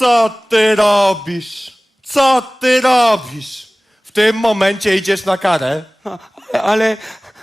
Co ty robisz? Co ty robisz? W tym momencie idziesz na karę. Ale,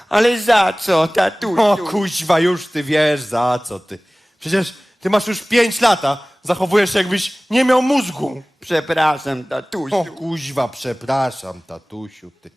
ale za co, tatusiu? O kuźwa, już ty wiesz za co ty. Przecież ty masz już pięć lat, a zachowujesz się jakbyś nie miał mózgu. Przepraszam, tatusiu. O kuźwa, przepraszam, tatusiu, ty.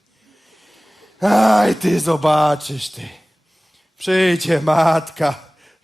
Aj, ty zobaczysz, ty. Przyjdzie matka,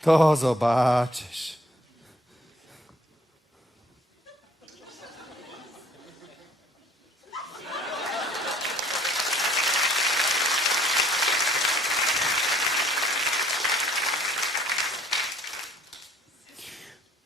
to zobaczysz.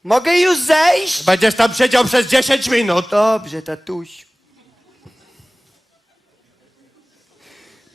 Mogę już zejść? Będziesz tam siedział przez 10 minut. Dobrze, tatusiu.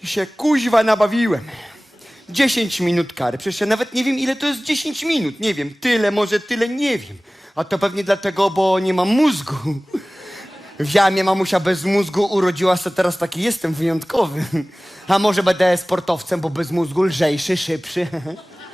Się kuźwa nabawiłem. 10 minut kary. Przecież ja nawet nie wiem, ile to jest 10 minut. Nie wiem, tyle, może tyle, nie wiem. A to pewnie dlatego, bo nie mam mózgu. Wzięła mnie mamusia bez mózgu, urodziła się teraz taki jestem wyjątkowy. A może będę sportowcem, bo bez mózgu lżejszy, szybszy.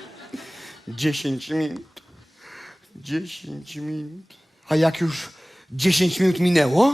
10 minut. 10 minut. A jak już 10 minut minęło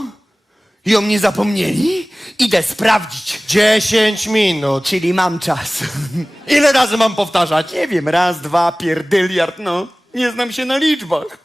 i o mnie zapomnieli, idę sprawdzić. 10 minut. Czyli mam czas. Ile razy mam powtarzać? Nie wiem, raz, dwa, pierdyliard, no. Nie znam się na liczbach.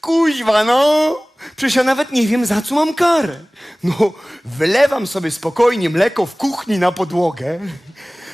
Kuźwa, no. Przecież ja nawet nie wiem, za co mam karę. No, wylewam sobie spokojnie mleko w kuchni na podłogę.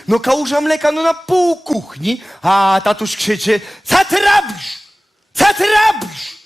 No, kałuża mleka, no na pół kuchni, a tatuś krzyczy, co ty robisz? Co ty robisz?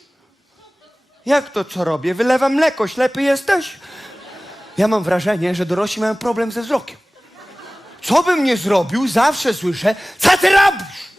Jak to co robię? Wylewam mleko, ślepy jesteś? Ja mam wrażenie, że dorośli mają problem ze wzrokiem. Co bym nie zrobił, zawsze słyszę, co ty robisz?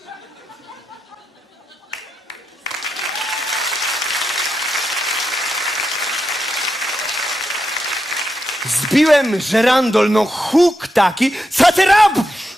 Zbiłem żerandol, no huk taki, co ty robisz?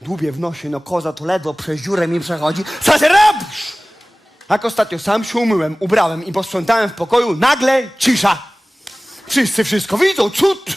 Dłubię w nosie, no koza to ledwo przez dziurę mi przechodzi, co ty robisz? Jak ostatnio sam się umyłem, ubrałem i posprzątałem w pokoju, nagle cisza. Wszyscy wszystko widzą, cud.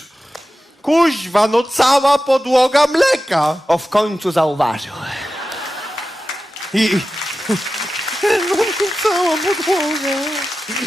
Kuźwa, no cała podłoga mleka. O, w końcu zauważył. I... Cała podłoga.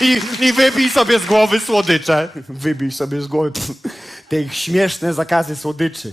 I, I wybij sobie z głowy słodycze. Wybij sobie z głowy pf, te ich śmieszne zakazy słodyczy.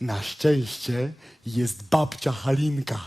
Na szczęście jest babcia Halinka.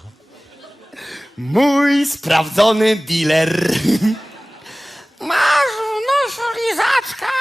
Mój sprawdzony dealer. Masz w nosu lizaczka.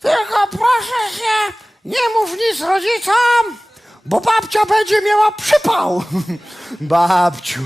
Tylko proszę się, nie mów nic rodzicom, bo babcia będzie miała przypał. Babciu.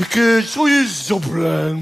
Jakie co jest dobre?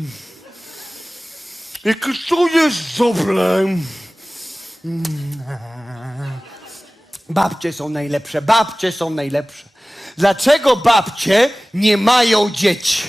Jakie co jest dobre? Babcie są najlepsze, babcie są najlepsze. Dlaczego babcie nie mają dzieci?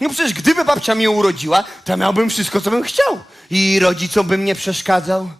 No przecież gdyby babcia mnie urodziła, to miałbym wszystko, co bym chciał. I rodzicom bym nie przeszkadzał.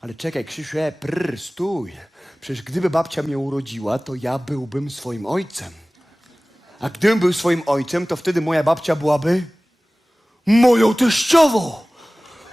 Ale czekaj, Krzysiu, e, prr, stój. Przecież gdyby babcia mnie urodziła, to ja byłbym swoim ojcem. A gdybym był swoim ojcem, to wtedy moja babcia byłaby moją teściową.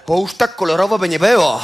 Bo już tak kolorowo by nie było.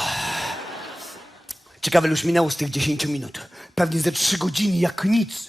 Ciekawe, już minęło z tych 10 minut. Pewnie ze 3 godziny, jak nic.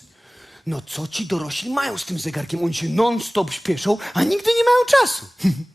No co ci dorośli mają z tym zegarkiem? Oni się non-stop śpieszą, a nigdy nie mają czasu.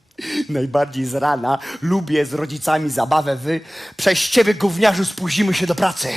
Najbardziej z rana lubię z rodzicami zabawę wy. Przez ciebie, gówniarzu, spóźnimy się do pracy.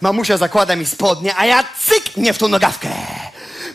Mamusia zakłada mi spodnie, a ja cyk, nie w tą nogawkę.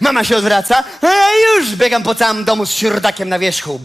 Mama się odwraca, a już biegam po całym domu z śrudakiem na wierzchu.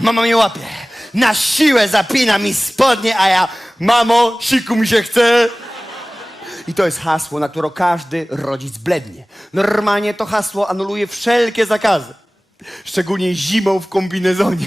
Mama mnie łapie. Na siłę zapina mi spodnie, a ja, mamo, siku mi się chce. I to jest hasło, na które każdy rodzic blednie. Normalnie to hasło anuluje wszelkie zakazy. Szczególnie zimą w kombinezonie.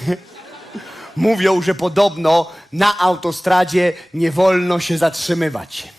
Mówią, że podobno na autostradzie nie wolno się zatrzymywać.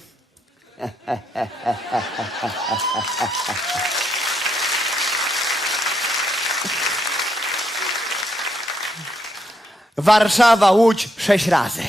Warszawa, Łódź sześć razy.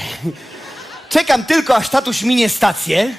Czekam tylko, aż tatuś minie stację.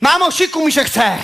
Mamo, siku mi się chce.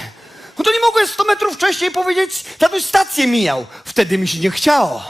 No to nie mogłeś 100 metrów wcześniej powiedzieć, tatuś stację mijał. Wtedy mi się nie chciało.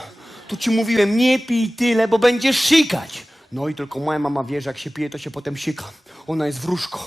Tu ci mówiłem, nie pij tyle, bo będziesz sikać. No i tylko moja mama wie, że jak się pije, to się potem sika. Ona jest wróżką.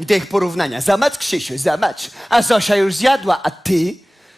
I te ich porównania. Zamacz, Krzysiu, zamacz. A Zosia już zjadła, a ty?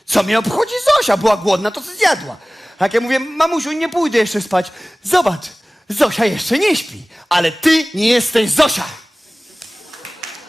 Co mnie obchodzi Zosia? Była głodna, to co zjadła. Jak ja mówię, mamusiu, nie pójdę jeszcze spać. Zobacz, Zosia jeszcze nie śpi, ale ty nie jesteś Zosia.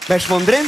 Będziesz mądry?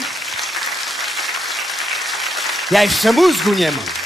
Ja jeszcze mózgu nie mam.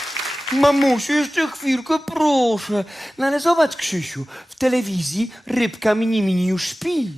Mamusiu, jeszcze chwilkę, proszę. No ale zobacz, Krzysiu, w telewizji rybka mini mini już śpi.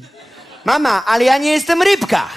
Mama, ale ja nie jestem rybka.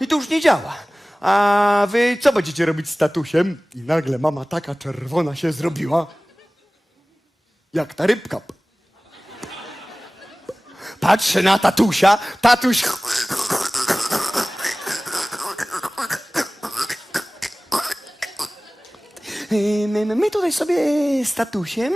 I to już nie działa. A wy co będziecie robić z tatusiem? I nagle mama taka czerwona się zrobiła. Jak ta rybka. Patrzę na tatusia, tatuś... My, tutaj sobie z tatusiem...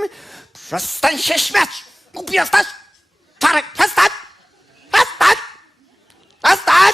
Przestań się śmiać! Głupi jesteś! Czarek, przestań! Przestań! Przestań!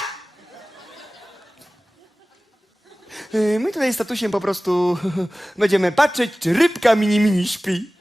My tutaj z tatusiem po prostu będziemy patrzeć, czy rybka mini mini śpi.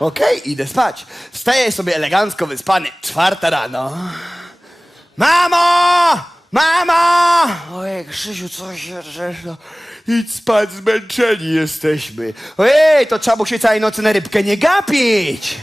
Okej, idę spać. Wstaję sobie elegancko wyspany. Czwarta rano. Mamo! Mamo! Ojej, Krzysiu, co się rzesza? Idź spać, zmęczeni jesteśmy. Ojej, to trzeba było się całej nocy na rybkę nie gapić.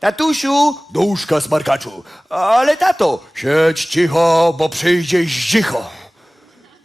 Tatusiu, do łóżka smarkaczu. Ale tato, siedź cicho, bo przyjdzie zdzicho.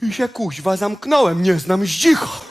I się kuźwa zamknąłem, nie znam zdzicho.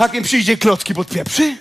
Jak mi przyjdzie klocki pod pieprzy?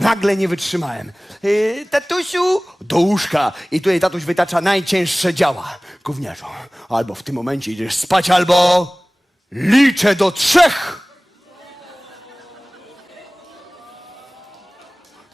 Nagle nie wytrzymałem. Yy, tatusiu, do łóżka. I tutaj tatuś wytacza najcięższe działa. Gówniarzu, albo w tym momencie idziesz spać, albo liczę do trzech.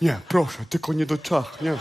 Nie, proszę, tylko nie do czach, nie.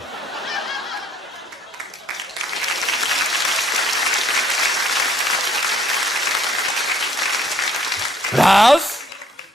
Raz.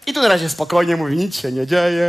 I tu na razie spokojnie mówi, nic się nie dzieje.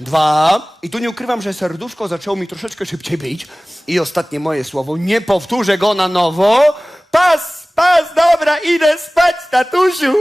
Dwa. I tu nie ukrywam, że serduszko zaczęło mi troszeczkę szybciej bić. I ostatnie moje słowo, nie powtórzę go na nowo. Pas, pas, dobra, idę spać, tatusiu.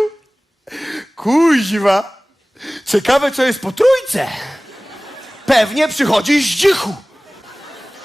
Kuźwa. Ciekawe, co jest po trójce. Pewnie przychodzi z dzichu.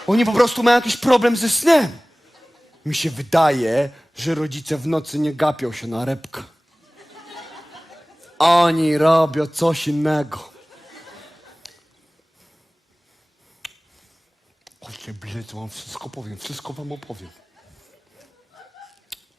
Oni po prostu mają jakiś problem ze snem. Mi się wydaje, że rodzice w nocy nie gapią się na repkę. Oni robią coś innego. Chodźcie bliżej, to wam wszystko powiem, wszystko wam opowiem.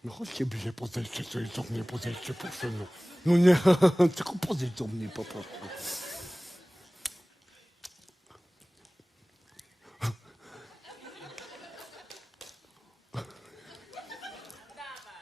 No chodźcie bliżej, podejdźcie, coś do mnie, podejdźcie, proszę, no. No nie, tylko podejdź do mnie po prostu.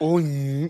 Oni...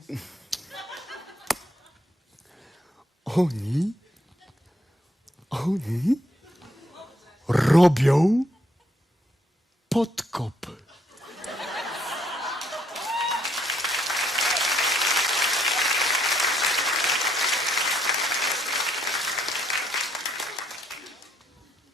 Oni... Oni... Robią... Podkop.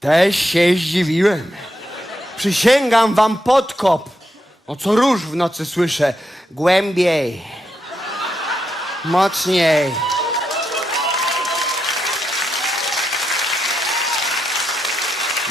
Też się zdziwiłem. Przysięgam wam podkop. O co róż w nocy słyszę. Głębiej. Mocniej.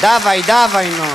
Dawaj, dawaj no.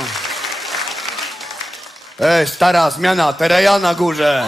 Ej, stara zmiana, tereja na górze.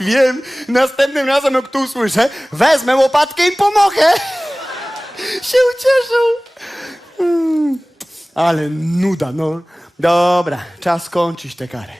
Wiem, następnym razem jak tu usłyszę, wezmę łopatkę i pomogę. Się ucieszył. Mm, Ale nuda, no. Dobra, czas skończyć tę karę.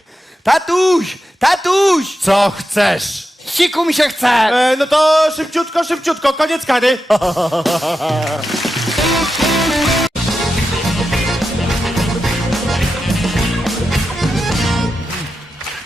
Tatuś! Tatuś! Co chcesz? Siku mi się chce! E, no to szybciutko, szybciutko, koniec kary.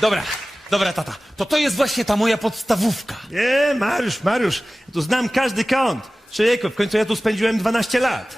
Dobra, dobra, tata. To to jest właśnie ta moja podstawówka. Nie, Mariusz, Mariusz, tu znam każdy kąt. Człowieku, w końcu ja tu spędziłem 12 lat.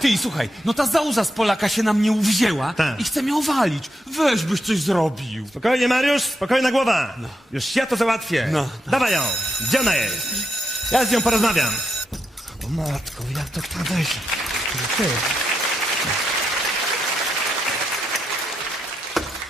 Ty, słuchaj, no ta załuza z Polaka się na mnie uwzięła Tak. i chce mnie owalić. Weź byś coś zrobił. Spokojnie, Mariusz, spokojna głowa. Już ja to załatwię. No. Dawaj ją, gdzie ona jest? Ja z nią porozmawiam. O matko, jak to ta weź.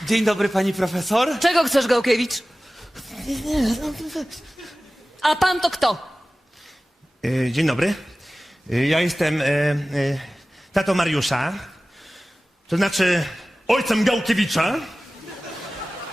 Dzień dobry, pani profesor. Czego chcesz, Gałkiewicz? A pan to kto? E, Dzień dobry. E, Ja jestem e, e, tato Mariusza, to znaczy ojcem Gałkiewicza.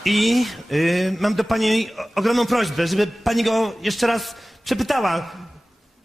I e, mam do pani ogromną prośbę, żeby pani go jeszcze raz przepytała.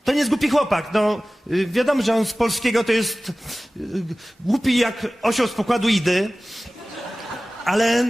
To nie jest głupi chłopak. No, y, wiadomo, że on z polskiego to jest y, głupi jak osioł z pokładu Idy. Ale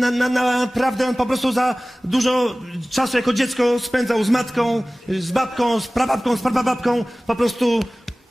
na, na, naprawdę on po prostu za dużo czasu jako dziecko spędzał z matką, z babką, z prababką, z prababką. Po prostu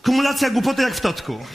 kumulacja głupoty jak w totku.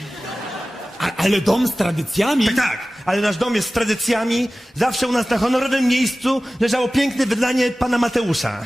A, ale dom z tradycjami? Tak, tak, ale nasz dom jest z tradycjami. Zawsze u nas na honorowym miejscu leżało piękne wydanie pana Mateusza.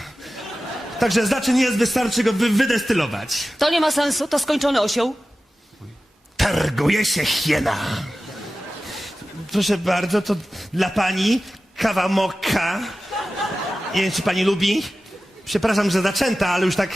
Także zaczyn jest, wystarczy go wy, wydestylować. To nie ma sensu, to skończony osioł. Targuje się hiena. Proszę bardzo, to dla pani kawa mokka. Nie wiem, czy pani lubi. Przepraszam, że zaczęta, ale już tak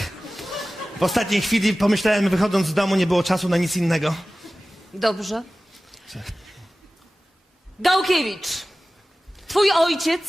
w ostatniej chwili pomyślałem, wychodząc z domu, nie było czasu na nic innego. Dobrze. Gałkiewicz, twój ojciec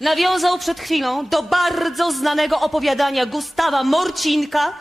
nawiązał przed chwilą do bardzo znanego opowiadania Gustawa Morcinka.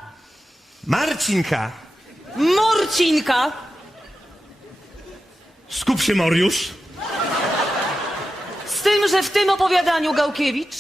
Marcinka, Morcinka! skup się, Moriusz. Z tym, że w tym opowiadaniu Gałkiewicz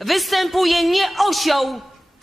występuje nie osioł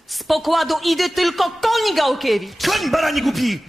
z pokładu Idy, tylko koń Gałkiewicz. Koń barani głupi!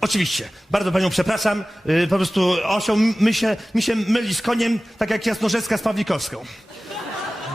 Oczywiście, bardzo panią przepraszam. Yy, po prostu osioł my się, mi się myli z koniem, tak jak Jasnorzecka z Pawlikowską.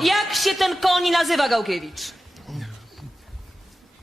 Jak się ten koń nazywa, Gałkiewicz?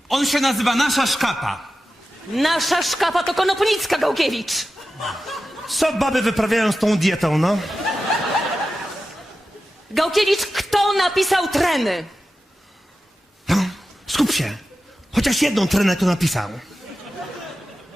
On się nazywa Nasza Szkapa. Nasza szkapa to Konopnicka, Gałkiewicz. Co baby wyprawiają z tą dietą, no? Gałkiewicz, kto napisał treny? Skup się. Chociaż jedną trenę to napisał.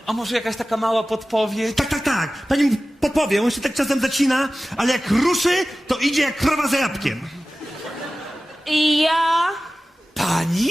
A może jakaś taka mała podpowiedź? Tak, tak, tak. Pani mi podpowie, on się tak czasem zacina, ale jak ruszy, to idzie jak krowa za jabłkiem. I ja, Pani?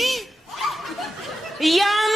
Jan,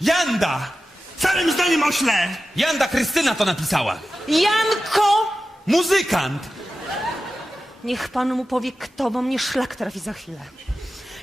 Janda! Całym zdaniem ośle! Janda Krystyna to napisała. Janko! Muzykant. Niech pan mu powie, kto, bo mnie szlak trafi za chwilę.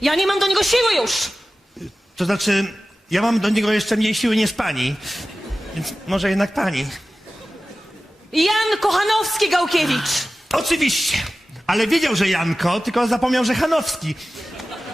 Ja nie mam do niego siły już! To znaczy, ja mam do niego jeszcze mniej siły niż pani. Więc może jednak pani. Jan Kochanowski Gałkiewicz! Oczywiście. Ale wiedział, że Janko, tylko zapomniał, że Hanowski.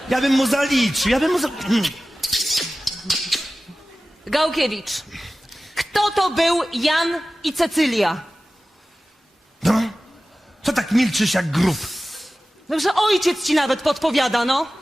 Ja bym mu zaliczył, ja bym mu za... Mm. Gałkiewicz, kto to był Jan i Cecylia? No, co tak milczysz jak grób? Dobrze, ojciec ci nawet podpowiada, no.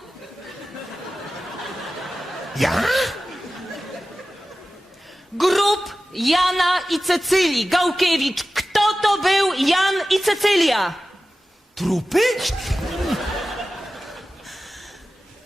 Ja? Grup Jana i Cecylii. Gałkiewicz, kto to był Jan i Cecylia? Trupy?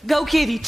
Gałkiewicz,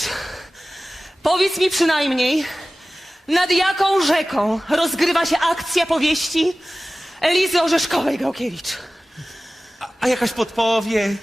powiedz mi przynajmniej, nad jaką rzeką rozgrywa się akcja powieści Elizy Orzeszkowej, Gałkiewicz? A jakaś podpowiedź?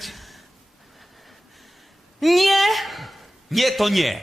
Nie, Nie, to nie.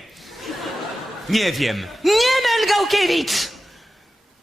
Nie wiem. nie Mel Gałkiewicz!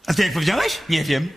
A ty jak powiedziałeś? Nie wiem.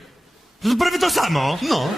To prawie to samo. No.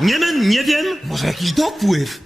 Nie men, nie wiem. Może jakiś dopływ?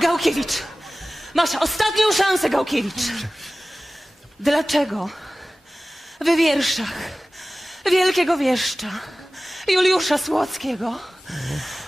Gałkiewicz, masz ostatnią szansę, Gałkiewicz. Dlaczego w wierszach wielkiego wieszcza Juliusza Słockiego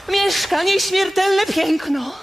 mieszka nieśmiertelne piękno,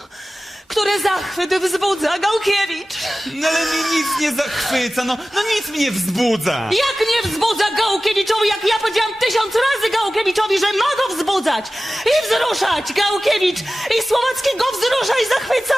które zachwyt wzbudza Gałkiewicz? No ale mnie nic nie zachwyca, no, no nic mnie wzbudza. Jak nie wzbudza Gałkiewiczowi, jak ja powiedziałam tysiąc razy Gałkiewiczowi, że ma go wzbudzać i wzruszać Gałkiewicz i Słowacki go wzrusza i zachwyca!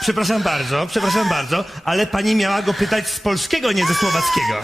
Przepraszam bardzo, przepraszam bardzo, ale pani miała go pytać z polskiego, nie ze słowackiego.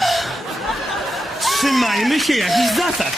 Trzymajmy się jakichś zasad.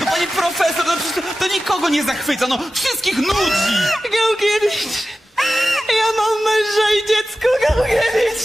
No panie profesor, no przecież to, nikogo nie zachwyca, no wszystkich nudzi. Gałkiewicz, ja mam męża i dziecko, Gałkiewicz.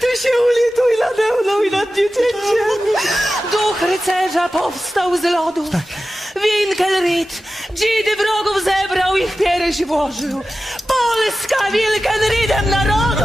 Ty się ulituj nade mną i nad dziecięciem. Duch rycerza powstał z lodu. Winkelried, dzidy wrogów zebrał, ich pierś włożył. Polska Wilkenriedem narodu.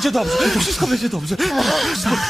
Będzie dobrze, wszystko będzie dobrze.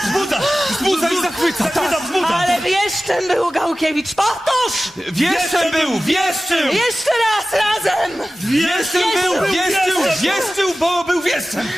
Wzbudza! Wzbudza i zachwyca, tak. Wzbudza, wzbudza! Ale wieszczem był Gałkiewicz. Powtórz! Wieszczem był, wieszczył! Jeszcze raz, razem! Wieszczył był, wieszczył, wieszczył, bo był wieszczem.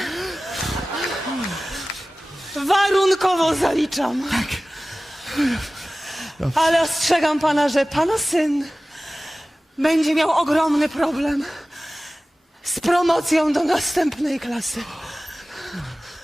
Warunkowo zaliczam. Tak. Ale ostrzegam pana, że pana syn będzie miał ogromny problem z promocją do następnej klasy.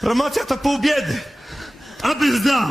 Promocja to pół biedy. Aby znał!